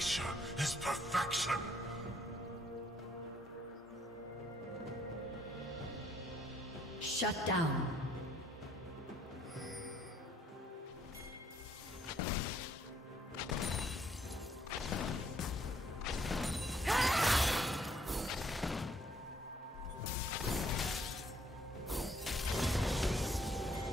Erasure is perfection. Shut down.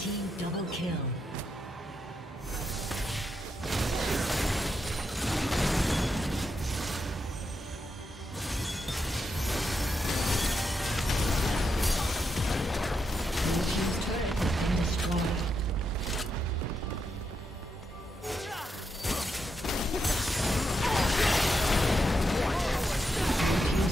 Team double kill.